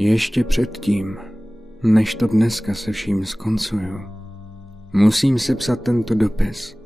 Ještě předtím, než to dneska se vším skoncuju, musím sepsat tento dopis,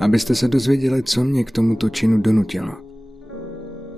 abyste se dozvěděli, co mě k tomuto činu donutilo.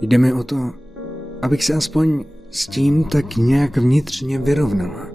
Jde mi o to, abych se aspoň s tím tak nějak vnitřně vyrovnala.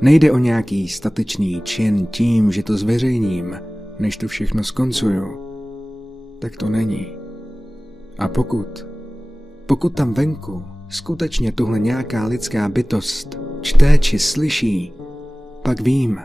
Nejde o nějaký statečný čin tím, že to zveřejním, než to všechno skoncuju. Tak to není. A pokud, pokud tam venku skutečně tuhle nějaká lidská bytost čte či slyší, pak vím,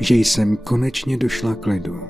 že jsem konečně došla k lidu.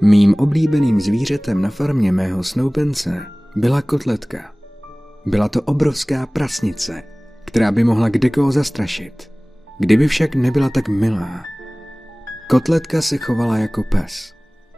Mým oblíbeným zvířetem na farmě mého snoubence byla kotletka. Byla to obrovská prasnice, která by mohla kdekoho zastrašit, kdyby však nebyla tak milá. Kotletka se chovala jako pes.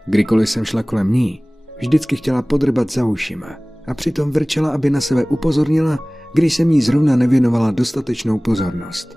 Kdykoliv jsem šla kolem ní, vždycky chtěla podrbat za ušima a přitom vrčela, aby na sebe upozornila, když jsem jí zrovna nevěnovala dostatečnou pozornost.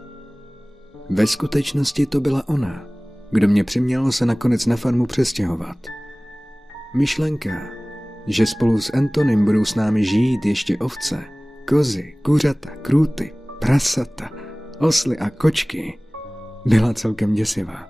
Ve skutečnosti to byla ona, kdo mě přimělo se nakonec na farmu přestěhovat. Myšlenka, že spolu s Antonym budou s námi žít ještě ovce, kozy, kuřata, krůty, prasata, osly a kočky, byla celkem děsivá.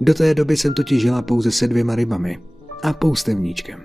Do té doby jsem totiž žila pouze se dvěma rybami a poustevníčkem.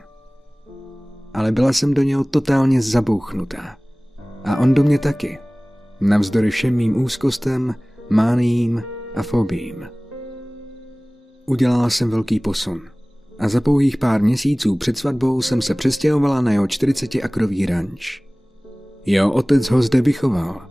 Ale byla jsem do něho totálně zabouchnutá. A on do mě taky. Navzdory všem mým úzkostem, máním a fobím. Udělala jsem velký posun a za pouhých pár měsíců před svatbou jsem se přestěhovala na jeho 40-akrový ranč. Jeho otec ho zde vychoval,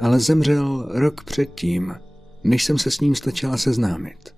ale zemřel rok předtím, než jsem se s ním stačila seznámit.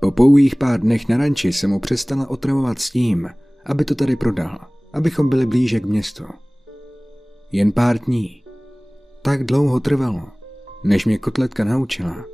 Po pouhých pár dnech na ranči se mu přestala otravovat s tím, aby to tady prodal, abychom byli blíže k městu. Jen pár dní. Tak dlouho trvalo, než mě kotletka naučila,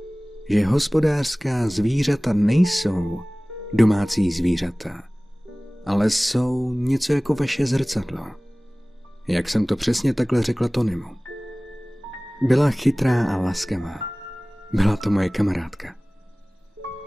že hospodářská zvířata nejsou domácí zvířata, ale jsou něco jako vaše zrcadlo. Jak jsem to přesně takhle řekla Tonymu. Byla chytrá a laskavá. Byla to moje kamarádka.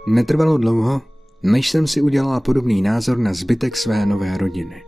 Netrvalo dlouho, než jsem si udělala podobný názor na zbytek své nové rodiny.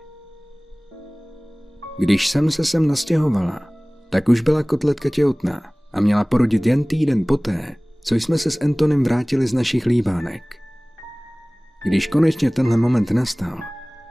Když jsem se sem nastěhovala, tak už byla kotletka těhotná a měla porodit jen týden poté, co jsme se s Antonem vrátili z našich líbánek. Když konečně tenhle moment nastal,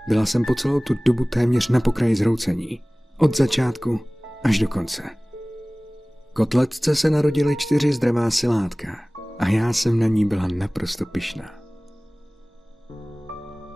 byla jsem po celou tu dobu téměř na pokraji zroucení. Od začátku až do konce. Kotletce se narodily čtyři zdravá silátka a já jsem na ní byla naprosto pyšná.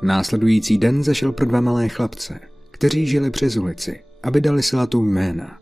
Následující den zašel pro dva malé chlapce, kteří žili přes ulici, aby dali silatou jména.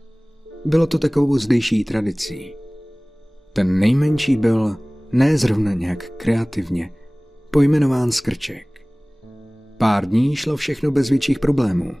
Bylo to takovou zdejší tradicí. Ten nejmenší byl ne zrovna nějak kreativně pojmenován Skrček. Pár dní šlo všechno bez větších problémů.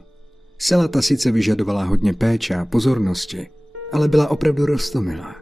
Selata sice vyžadovala hodně péče a pozornosti, ale byla opravdu rostomilá.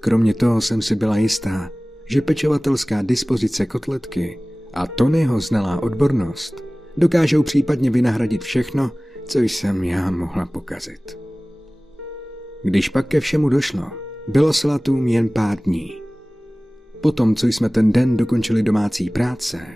Kromě toho jsem si byla jistá, že pečovatelská dispozice kotletky a Tonyho znalá odbornost dokážou případně vynahradit všechno, co jsem já mohla pokazit. Když pak ke všemu došlo, bylo slatům jen pár dní. Potom, co jsme ten den dokončili domácí práce,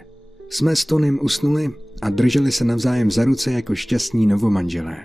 jsme s Tonym usnuli a drželi se navzájem za ruce jako šťastní novomanželé,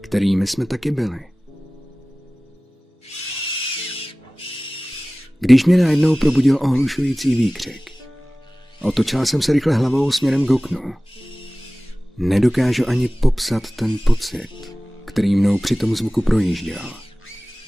kterými jsme taky byli. Když mě najednou probudil ohlušující výkřik, otočila jsem se rychle hlavou směrem k oknu. Nedokážu ani popsat ten pocit, který mnou při tom zvuku projížděl.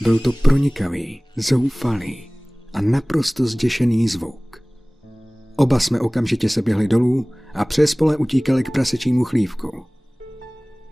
Byl to pronikavý, zoufalý, a naprosto zděšený zvuk. Oba jsme okamžitě se běhli dolů a přes pole utíkali k prasečímu chlívku.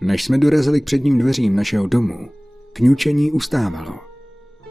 Než jsme dorazili k předním dveřím našeho domu, kňučení ustávalo.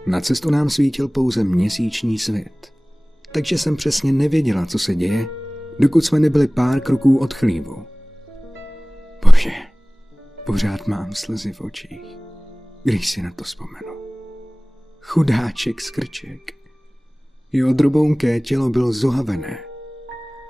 Na cestu nám svítil pouze měsíční svět. Takže jsem přesně nevěděla, co se děje, dokud jsme nebyli pár kroků od chlívu. Bože, pořád mám slzy v očích, když si na to vzpomenu. Chudáček skrček. Jeho drobounké tělo bylo zohavené.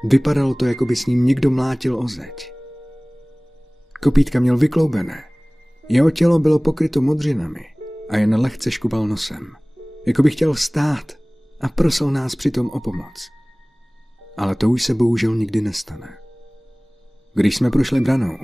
Vypadalo to, jako by s ním někdo mlátil o zeď. Kopítka měl vykloubené. Jeho tělo bylo pokryto modřinami a jen lehce škubal nosem. Jako by chtěl vstát a prosil nás přitom o pomoc. Ale to už se bohužel nikdy nestane. Když jsme prošli branou,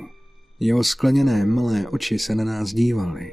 jeho skleněné malé oči se na nás dívaly.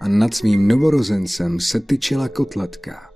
A nad svým novorozencem se tyčila kotletka,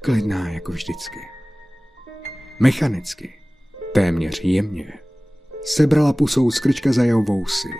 klidná jako vždycky. Mechanicky, téměř jemně, sebrala pusou skrčka za jeho vousy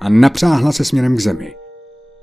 a napřáhla se směrem k zemi.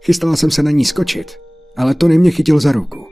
Chystala jsem se na ní skočit, ale Tony mě chytil za ruku.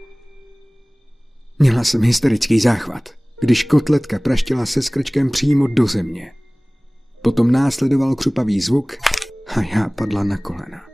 Měla jsem hysterický záchvat, když kotletka praštila se skrčkem přímo do země. Potom následoval křupavý zvuk a já padla na kolena.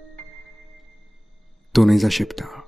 Tony zašeptal.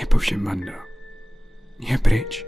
Je po všem, Mando. Je pryč.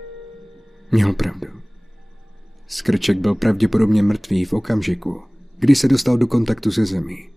Měl pravdu. Skrček byl pravděpodobně mrtvý v okamžiku, kdy se dostal do kontaktu se zemí.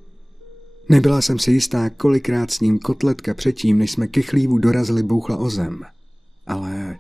Nebyla jsem si jistá, kolikrát s ním kotletka předtím, než jsme ke chlívu dorazili, bouchla o zem. Ale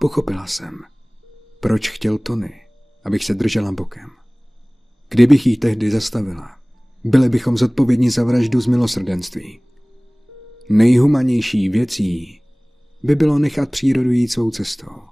pochopila jsem, proč chtěl Tony, abych se držela bokem. Kdybych jí tehdy zastavila, byli bychom zodpovědní za vraždu z milosrdenství. Nejhumanější věcí by bylo nechat přírodu jít svou cestou.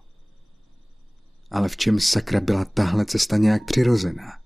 Ale v čem sakra byla tahle cesta nějak přirozená?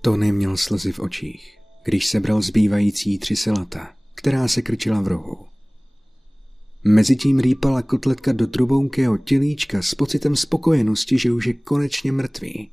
Tony měl slzy v očích, když sebral zbývající tři selata, která se krčila v rohu. Mezitím rýpala kotletka do trubounkého tělíčka s pocitem spokojenosti, že už je konečně mrtvý.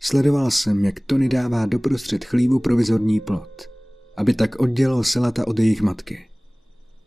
Sledoval jsem, jak Tony dává doprostřed chlívu provizorní plot, aby tak oddělil selata od jejich matky.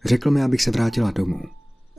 Řekl mi, abych se vrátila domů,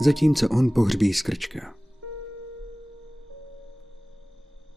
zatímco on pohřbí skrčka.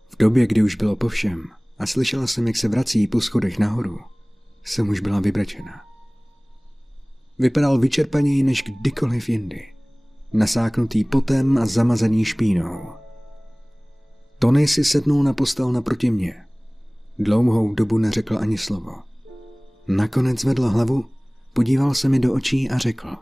V době, kdy už bylo po všem a slyšela jsem, jak se vrací po schodech nahoru, jsem už byla vybrečena. Vypadal vyčerpaněji než kdykoliv jindy. Nasáknutý potem a zamazaný špínou. Tony si sednul na postel naproti mě. Dlouhou dobu neřekl ani slovo. Nakonec vedl hlavu, podíval se mi do očí a řekl.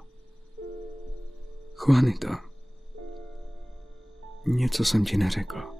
Juanito, něco jsem ti neřekl.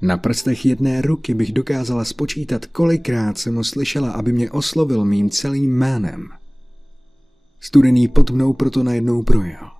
Na prstech jedné ruky bych dokázala spočítat, kolikrát jsem ho slyšela, aby mě oslovil mým celým jménem – Studený pod mnou proto najednou projel.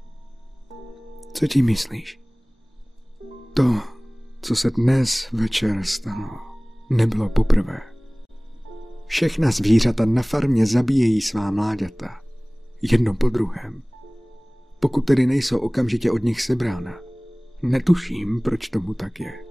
Co ti myslíš? To, co se dnes večer stalo, nebylo poprvé. Všechna zvířata na farmě zabíjejí svá mláďata. Jedno po druhém. Pokud tedy nejsou okamžitě od nich sebrána. Netuším, proč tomu tak je.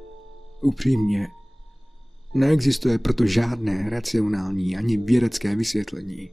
Upřímně, neexistuje proto žádné racionální ani vědecké vysvětlení.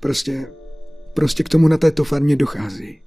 Prostě Prostě k tomu na této farmě dochází.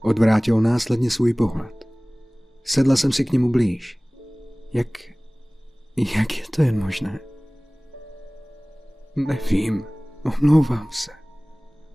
Odvrátil následně svůj pohled. Sedla jsem si k němu blíž. Jak... jak je to jen možné? Nevím, omlouvám se.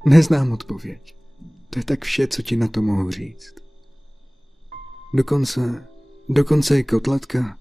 Neznám odpověď. To je tak vše, co ti na to mohu říct. Dokonce, dokonce i kotletka.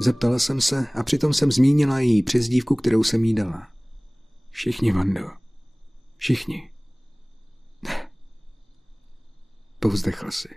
Zeptala jsem se a přitom jsem zmínila její přezdívku, kterou jsem jí dala. Všichni, Vando. Všichni. Povzdechl si.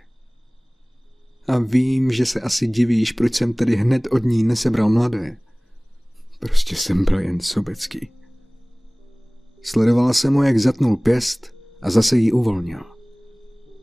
A vím, že se asi divíš, proč jsem tedy hned od ní nesebral mladé. Prostě jsem byl jen sobecký. Sledovala jsem ho, jak zatnul pěst a zase ji uvolnil.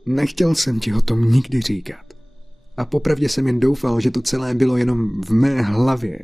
Nechtěl jsem ti o tom nikdy říkat. A popravdě jsem jen doufal, že to celé bylo jenom v mé hlavě.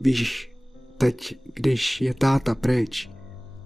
Víš, teď, když je táta pryč,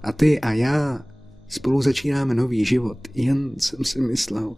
a ty a já Spolu začínáme nový život, jen jsem si myslel.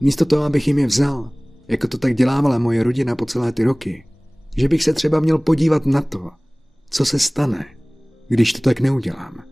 Místo toho, abych jim je vzal, jako to tak dělávala moje rodina po celé ty roky, že bych se třeba měl podívat na to, co se stane, když to tak neudělám.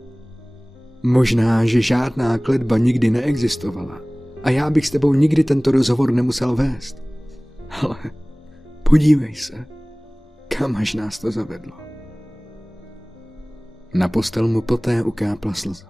Možná, že žádná kletba nikdy neexistovala a já bych s tebou nikdy tento rozhovor nemusel vést. Ale podívej se, kam až nás to zavedlo. Na postel mu poté ukápla slza.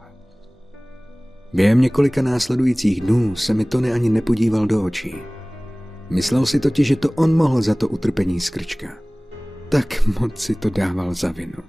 Během několika následujících dnů se mi Tony ani nepodíval do očí. Myslel si totiž, že to on mohl za to utrpení skrčka. Tak moc si to dával za vinu.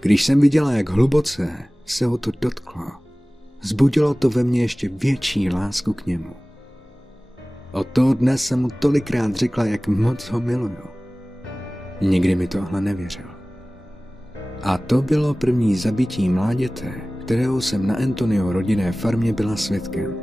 Když jsem viděla, jak hluboce se ho to dotklo, zbudilo to ve mně ještě větší lásku k němu. Od toho dne jsem mu tolikrát řekla, jak moc ho miluju. Nikdy mi tohle nevěřil. A to bylo první zabití mláděte, kterého jsem na Antonio rodinné farmě byla svědkem.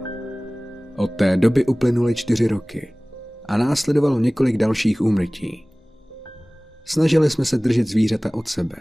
Od té doby uplynuly čtyři roky a následovalo několik dalších úmrtí. Snažili jsme se držet zvířata od sebe,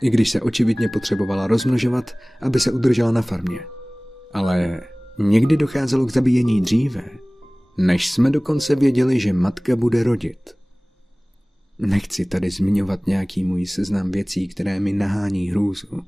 i když se očividně potřebovala rozmnožovat, aby se udržela na farmě. Ale někdy docházelo k zabíjení dříve, než jsme dokonce věděli, že matka bude rodit. Nechci tady zmiňovat nějaký můj seznam věcí, které mi nahání hrůzu,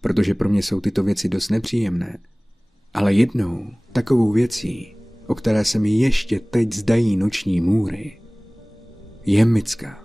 protože pro mě jsou tyto věci dost nepříjemné. Ale jednou takovou věcí, o které se mi ještě teď zdají noční můry, je Micka.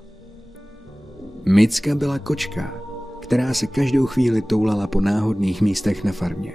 Micka byla kočka, která se každou chvíli toulala po náhodných místech na farmě.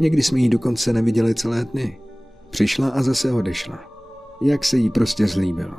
Někdy jsme ji dokonce neviděli celé dny. Přišla a zase odešla. Jak se jí prostě zlíbilo.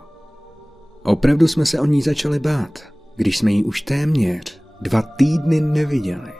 Opravdu jsme se o ní začali bát, když jsme ji už téměř dva týdny neviděli.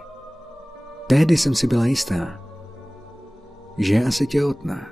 Tehdy jsem si byla jistá, že je asi těhotná.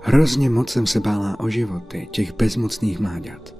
Hrozně moc jsem se bála o životy těch bezmocných mláďat.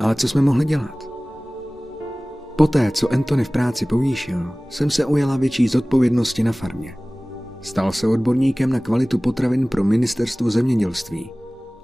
Ale co jsme mohli dělat? Poté, co Anthony v práci povýšil, jsem se ujala větší zodpovědnosti na farmě. Stal se odborníkem na kvalitu potravin pro ministerstvo zemědělství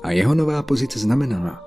a jeho nová pozice znamenala,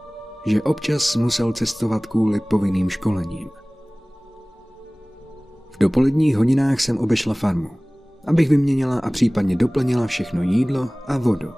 že občas musel cestovat kvůli povinným školením. V dopoledních hodinách jsem obešla farmu, abych vyměnila a případně doplnila všechno jídlo a vodu.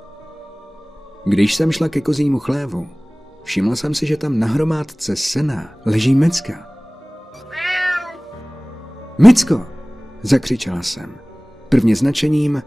Když jsem šla ke kozímu chlévu, všimla jsem si, že tam na hromádce sena leží Mecka. Micko! Zakřičela jsem. Prvně značením,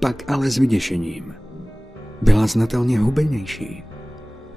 pak ale s vyděšením. Byla znatelně hubenější.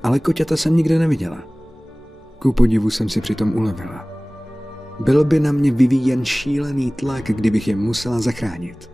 Ale koťata jsem nikde neviděla. Ku podivu jsem si přitom ulevila. Byl by na mě vyvíjen šílený tlak, kdybych je musela zachránit.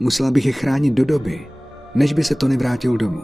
Musela bych je chránit do doby, než by se to nevrátil domů.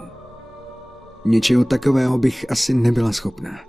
Něčeho takového bych asi nebyla schopná.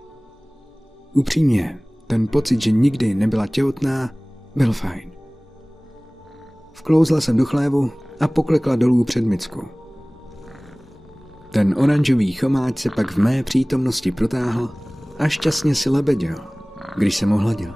Upřímně, ten pocit, že nikdy nebyla těhotná, byl fajn. Vklouzla jsem do chlévu a poklekla dolů před Mickou. Ten oranžový chomáč se pak v mé přítomnosti protáhl a šťastně si lebeděl, když jsem ohladila.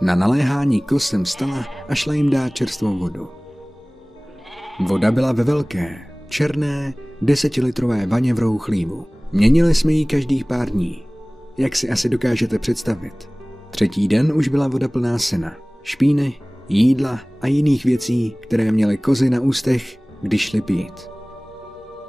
Na naléhání kos jsem stala a šla jim dát čerstvou vodu. Voda byla ve velké, černé, desetilitrové vaně v rouchlívu. Měnili jsme ji každých pár dní. Jak si asi dokážete představit. Třetí den už byla voda plná sena, špíny, jídla a jiných věcí, které měly kozy na ústech, když šli pít.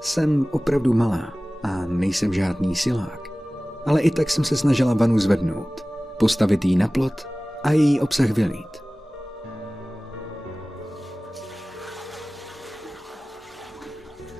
Jsem opravdu malá a nejsem žádný silák, ale i tak jsem se snažila vanu zvednout, postavit ji na plot a její obsah vylít.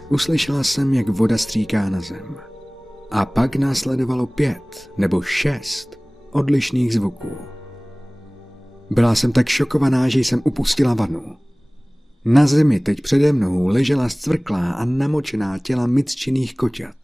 Uslyšela jsem, jak voda stříká na zem. A pak následovalo pět nebo šest odlišných zvuků. Byla jsem tak šokovaná, že jsem upustila vanu. Na zemi teď přede mnou ležela zcvrklá a namočená těla mytčinných koťat.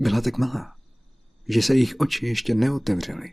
Byla tak malá, že se jejich oči ještě neotevřely.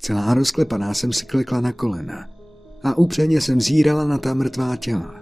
Celá rozklepaná jsem si klekla na kolena a upřeně jsem zírala na ta mrtvá těla.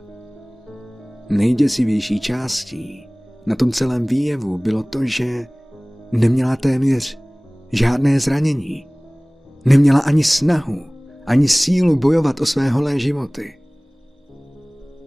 Nejděsivější částí na tom celém výjevu bylo to, že neměla téměř žádné zranění. Neměla ani snahu, ani sílu bojovat o své holé životy.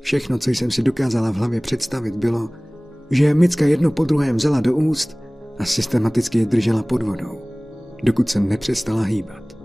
Všechno, co jsem si dokázala v hlavě představit, bylo, že Micka jedno po druhém vzala do úst a systematicky je držela pod vodou, dokud se nepřestala hýbat.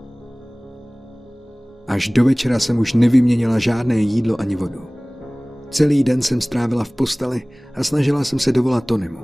Až do večera jsem už nevyměnila žádné jídlo ani vodu. Celý den jsem strávila v posteli a snažila jsem se dovolat Tonymu.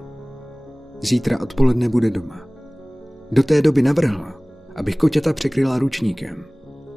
Zítra odpoledne bude doma. Do té doby navrhla, abych koťata překryla ručníkem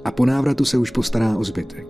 a po návratu se už postará o zbytek.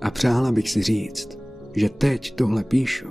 A přála bych si říct, že teď tohle píšu,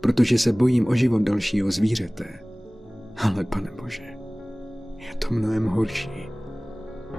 protože se bojím o život dalšího zvířete. Ale pane bože, je to mnohem horší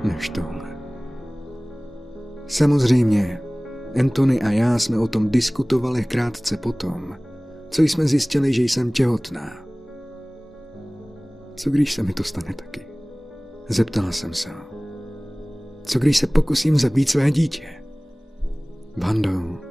než tohle. Samozřejmě, Anthony a já jsme o tom diskutovali krátce potom, co jsme zjistili, že jsem těhotná. Co když se mi to stane taky? Zeptala jsem se. Co když se pokusím zabít své dítě? Bando,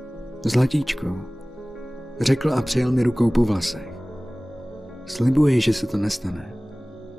zlatíčko, řekl a přijel mi rukou po vlasech. Slibuji, že se to nestane.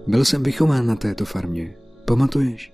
Byl jsem vychován na této farmě, pamatuješ?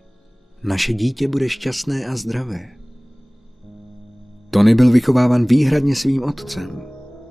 Naše dítě bude šťastné a zdravé. Tony byl vychováván výhradně svým otcem.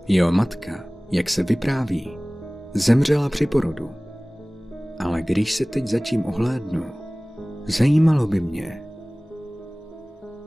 Jeho matka, jak se vypráví, zemřela při porodu. Ale když se teď zatím ohlédnu, zajímalo by mě,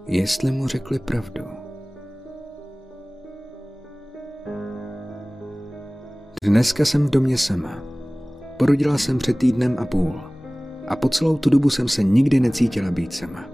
jestli mu řekli pravdu. Dneska jsem v domě sama. Porodila jsem před týdnem a půl. A po celou tu dobu jsem se nikdy necítila být sama.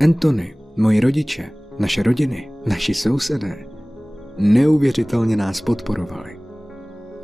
Anthony, moji rodiče, naše rodiny, naši sousedé, neuvěřitelně nás podporovali.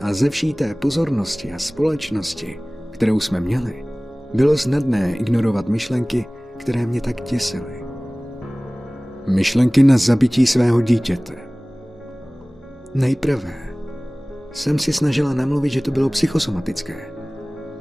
A ze vší té pozornosti a společnosti, kterou jsme měli, bylo snadné ignorovat myšlenky, které mě tak těsily. Myšlenky na zabití svého dítěte. Nejprve jsem si snažila namluvit, že to bylo psychosomatické.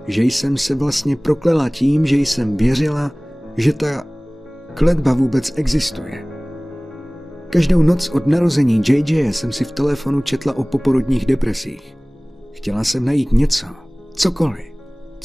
Že jsem se vlastně proklela tím, že jsem věřila, že ta kletba vůbec existuje. Každou noc od narození JJ jsem si v telefonu četla o poporodních depresích. Chtěla jsem najít něco, cokoliv,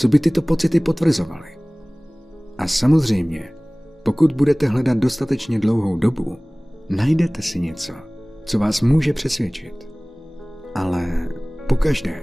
co by tyto pocity potvrzovaly. A samozřejmě, pokud budete hledat dostatečně dlouhou dobu, najdete si něco, co vás může přesvědčit. Ale pokaždé,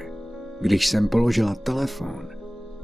když jsem položila telefon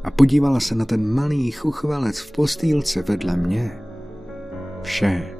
a podívala se na ten malý chuchvalec v postýlce vedle mě, vše,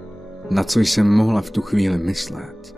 na co jsem mohla v tu chvíli myslet,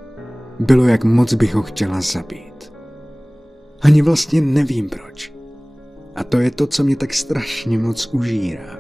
bylo, jak moc bych ho chtěla zabít. Ani vlastně nevím proč. A to je to, co mě tak strašně moc užírá.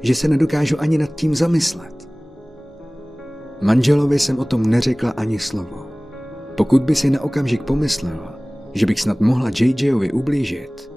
Že se nedokážu ani nad tím zamyslet. Manželovi jsem o tom neřekla ani slovo. Pokud by si na okamžik pomyslela, že bych snad mohla JJovi ublížit,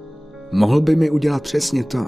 mohl by mi udělat přesně to,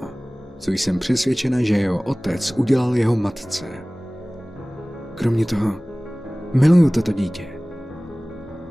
co jsem přesvědčena, že jeho otec udělal jeho matce. Kromě toho, miluju toto dítě.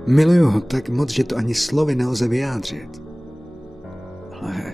Miluju ho tak moc, že to ani slovy nelze vyjádřit. Ale,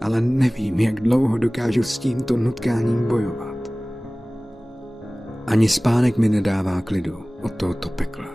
ale nevím, jak dlouho dokážu s tímto nutkáním bojovat. Ani spánek mi nedává klidu od tohoto pekla.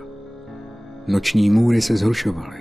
Noční můry se zhoršovaly.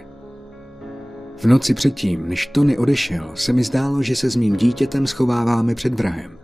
V noci předtím, než Tony odešel, se mi zdálo, že se s mým dítětem schováváme před vrahem.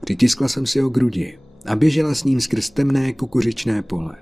Přitiskla jsem si ho grudi a běžela s ním skrz temné kukuřičné pole.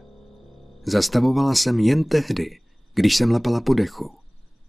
Zastavovala jsem jen tehdy, když jsem lapala po dechu,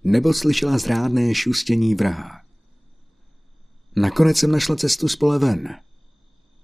nebo slyšela zrádné šustění vraha. Nakonec jsem našla cestu z pole ven.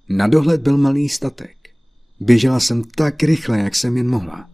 Na dohled byl malý statek. Běžela jsem tak rychle, jak jsem jen mohla.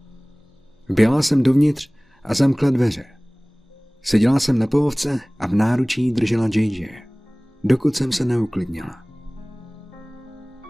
Běla jsem dovnitř a zamkla dveře. Seděla jsem na pohovce a v náručí držela JJ, dokud jsem se neuklidnila.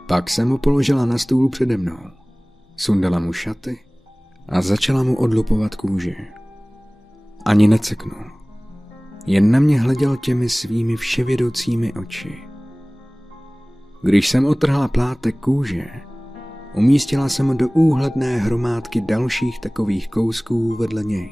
Pak jsem mu položila na stůl přede mnou. Sundala mu šaty a začala mu odlupovat kůži. Ani neceknul. Jen na mě hleděl těmi svými vševědoucími oči. Když jsem otrhla plátek kůže, umístila jsem do úhledné hromádky dalších takových kousků vedle něj.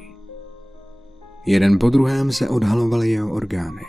Jeden po druhém se odhalovaly jeho orgány,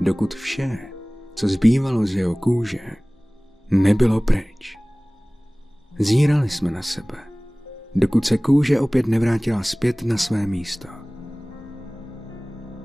dokud vše, co zbývalo z jeho kůže, nebylo pryč. Zírali jsme na sebe, dokud se kůže opět nevrátila zpět na své místo.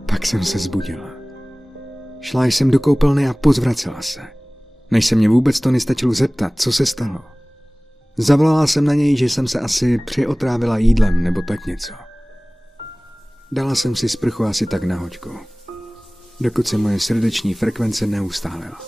Pak jsem se zbudila. Šla jsem do koupelny a pozvracela se, než se mě vůbec to nestačilo zeptat, co se stalo. Zavolala jsem na něj, že jsem se asi přiotrávila jídlem nebo tak něco. Dala jsem si sprchu asi tak na hoďku, dokud se moje srdeční frekvence neustálila.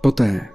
Poté,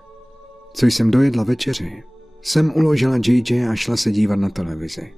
co jsem dojedla večeři, jsem uložila JJ a šla se dívat na televizi,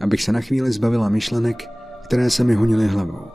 abych se na chvíli zbavila myšlenek, které se mi honily hlavou.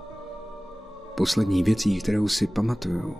Poslední věcí, kterou si pamatuju,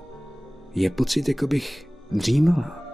je pocit, jako bych dřímala,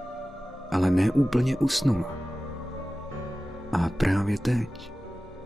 ale ne úplně usnula. A právě teď,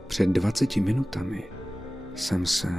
před 20 minutami, jsem se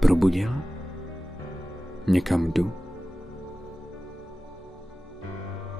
probudila? Někam jdu?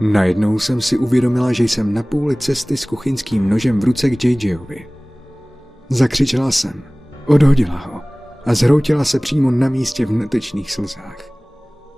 Najednou jsem si uvědomila, že jsem na půli cesty s kuchyňským nožem v ruce k JJovi. Zakřičela jsem, odhodila ho a zhroutila se přímo na místě v netečných slzách.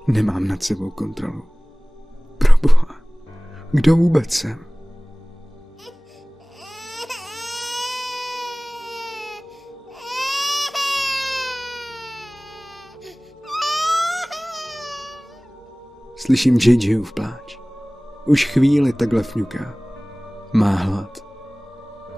Nemám nad sebou kontrolu. Proboha, kdo vůbec jsem? Slyším JJův pláč. Už chvíli takhle fňuká. Má hlad.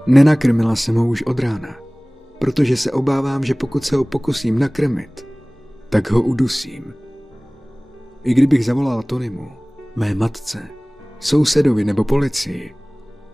Nenakrmila jsem ho už od rána, protože se obávám, že pokud se ho pokusím nakrmit, tak ho udusím. I kdybych zavolala Tonymu, mé matce, sousedovi nebo policii,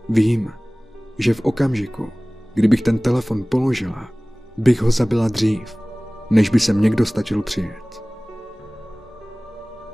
vím, že v okamžiku, kdybych ten telefon položila, bych ho zabila dřív, než by sem někdo stačil přijet.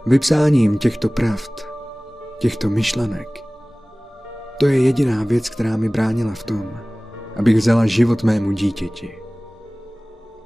Vypsáním těchto pravd, těchto myšlenek, to je jediná věc, která mi bránila v tom, abych vzala život mému dítěti.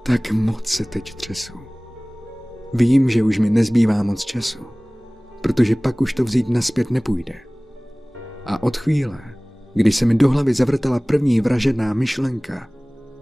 Tak moc se teď třesu. Vím, že už mi nezbývá moc času, protože pak už to vzít naspět nepůjde. A od chvíle, kdy se mi do hlavy zavrtala první vražedná myšlenka,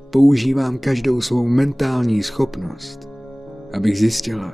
používám každou svou mentální schopnost, abych zjistila,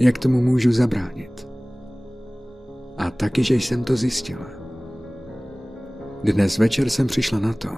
jak tomu můžu zabránit. A taky, že jsem to zjistila. Dnes večer jsem přišla na to,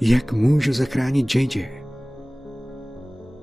jak můžu zachránit JJ.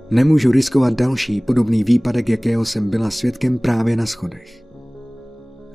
Nemůžu riskovat další podobný výpadek, jakého jsem byla svědkem právě na schodech.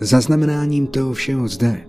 Zaznamenáním toho všeho zde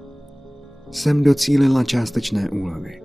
jsem docílila částečné úlevy.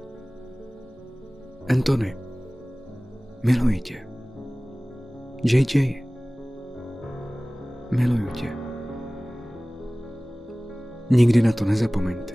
Anthony, miluji tě. JJ, miluju tě. Nikdy na to nezapomeňte.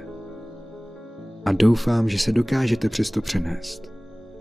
A doufám, že se dokážete přesto přenést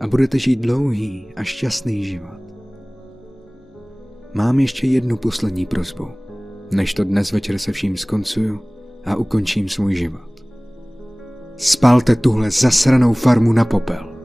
a budete žít dlouhý a šťastný život. Mám ještě jednu poslední prozbu, než to dnes večer se vším skoncuju a ukončím svůj život. Spalte tuhle zasranou farmu na popel.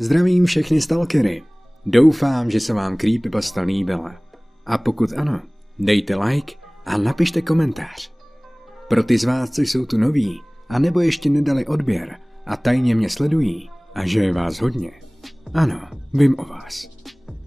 Zdravím všechny stalkery. Doufám, že se vám Creepypasta líbila. A pokud ano, dejte like a napište komentář. Pro ty z vás, co jsou tu noví, a nebo ještě nedali odběr a tajně mě sledují, a že je vás hodně, ano, vím o vás.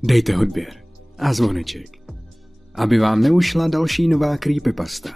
Dejte odběr a zvoneček, aby vám neušla další nová creepypasta.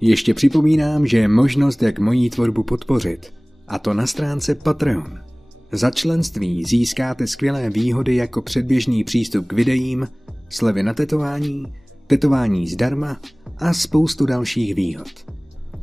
Ještě připomínám, že je možnost, jak mojí tvorbu podpořit, a to na stránce Patreon. Za členství získáte skvělé výhody jako předběžný přístup k videím, slevy na tetování, tetování zdarma a spoustu dalších výhod.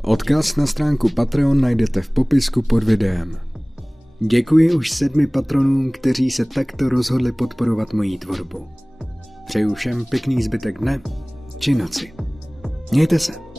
Odkaz na stránku Patreon najdete v popisku pod videem. Děkuji už sedmi patronům, kteří se takto rozhodli podporovat moji tvorbu. Přeju všem pěkný zbytek dne či noci. Mějte se.